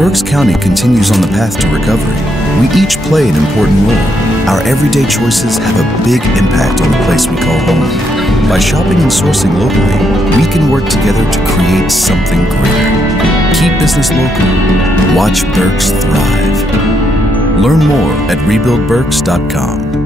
Berks County continues on the path to recovery, we each play an important role. Our everyday choices have a big impact on the place we call home. By shopping and sourcing locally, we can work together to create something greater. Keep business local. Watch Berks thrive. Learn more at rebuildberks.com.